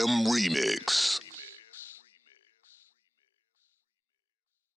Remix.